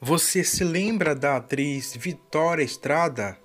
Você se lembra da atriz Vitória Estrada?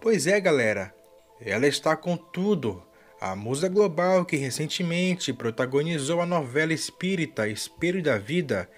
Pois é, galera, ela está com tudo. A musa global que recentemente protagonizou a novela espírita Espelho da Vida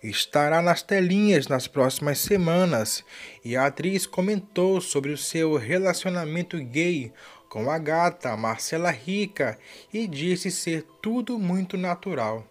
estará nas telinhas nas próximas semanas e a atriz comentou sobre o seu relacionamento gay com a gata Marcela Rica e disse ser tudo muito natural.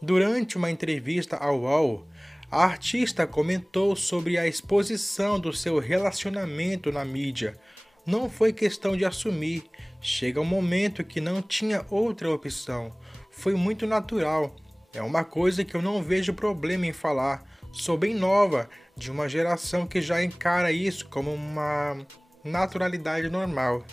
Durante uma entrevista ao UOL, a artista comentou sobre a exposição do seu relacionamento na mídia. Não foi questão de assumir, chega um momento que não tinha outra opção. Foi muito natural. É uma coisa que eu não vejo problema em falar. Sou bem nova, de uma geração que já encara isso como uma naturalidade normal,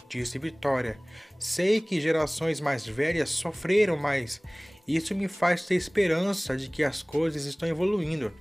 disse Vitória. Sei que gerações mais velhas sofreram mais. Isso me faz ter esperança de que as coisas estão evoluindo.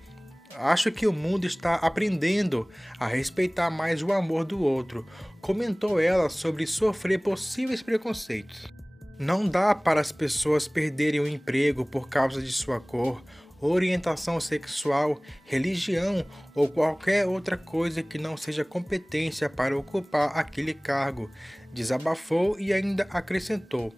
Acho que o mundo está aprendendo a respeitar mais o amor do outro, comentou ela sobre sofrer possíveis preconceitos. Não dá para as pessoas perderem o emprego por causa de sua cor, orientação sexual, religião ou qualquer outra coisa que não seja competência para ocupar aquele cargo, desabafou e ainda acrescentou.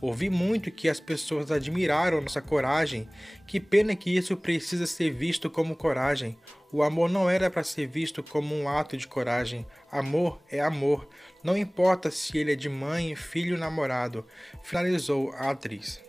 Ouvi muito que as pessoas admiraram nossa coragem. Que pena que isso precisa ser visto como coragem. O amor não era para ser visto como um ato de coragem. Amor é amor. Não importa se ele é de mãe, filho, namorado. Finalizou a atriz.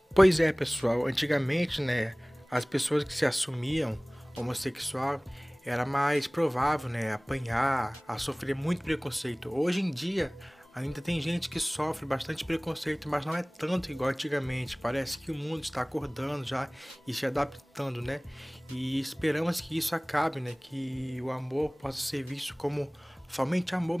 Pois é, pessoal. Antigamente, né, as pessoas que se assumiam homossexual era mais provável, né, apanhar, a sofrer muito preconceito. Hoje em dia Ainda tem gente que sofre bastante preconceito, mas não é tanto igual antigamente. Parece que o mundo está acordando já e se adaptando, né? E esperamos que isso acabe, né? Que o amor possa ser visto como somente amor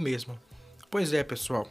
mesmo. Pois é, pessoal.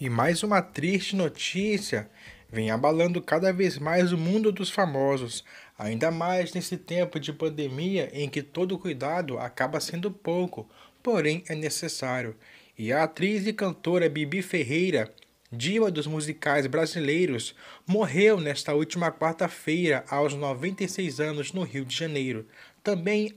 E mais uma triste notícia vem abalando cada vez mais o mundo dos famosos, ainda mais nesse tempo de pandemia em que todo cuidado acaba sendo pouco, porém é necessário. E a atriz e cantora Bibi Ferreira, diva dos musicais brasileiros, morreu nesta última quarta-feira aos 96 anos no Rio de Janeiro. Também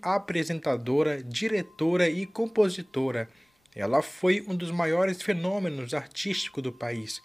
apresentadora, diretora e compositora. Ela foi um dos maiores fenômenos artísticos do país.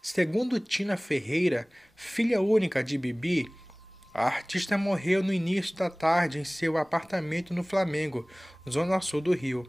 Segundo Tina Ferreira, filha única de Bibi, a artista morreu no início da tarde em seu apartamento no Flamengo, zona sul do Rio.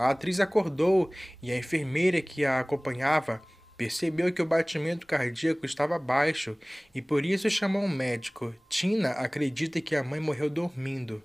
A atriz acordou e a enfermeira que a acompanhava percebeu que o batimento cardíaco estava baixo e por isso chamou um médico. Tina acredita que a mãe morreu dormindo.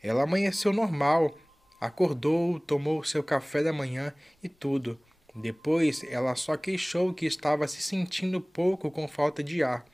Ela amanheceu normal, acordou, tomou seu café da manhã e tudo. Depois, ela só queixou que estava se sentindo pouco com falta de ar.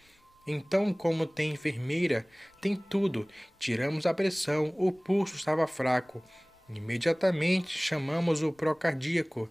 Então, como tem enfermeira, tem tudo. Tiramos a pressão, o pulso estava fraco. Imediatamente chamamos o procardíaco.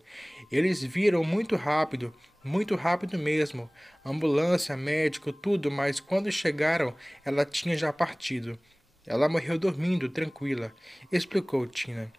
Eles viram muito rápido, muito rápido mesmo. Ambulância, médico, tudo, mas quando chegaram, ela tinha já partido. Ela morreu dormindo, tranquila, explicou Tina.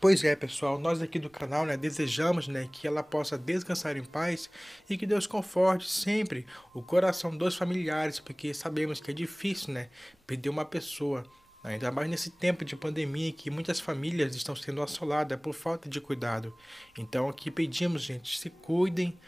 Pois é, pessoal, nós aqui do canal né, desejamos né, que ela possa descansar em paz e que Deus conforte sempre o coração dos familiares, porque sabemos que é difícil né, perder uma pessoa. Ainda mais nesse tempo de pandemia que muitas famílias estão sendo assoladas por falta de cuidado. Então aqui pedimos, gente, se cuidem,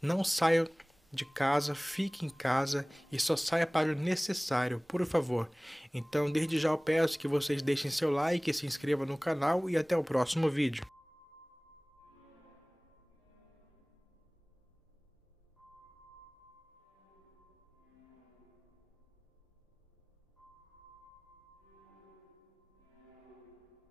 não saiam de casa, fique em casa e só saia para o necessário, por favor. Então, desde já eu peço que vocês deixem seu like, se inscrevam no canal e até o próximo vídeo.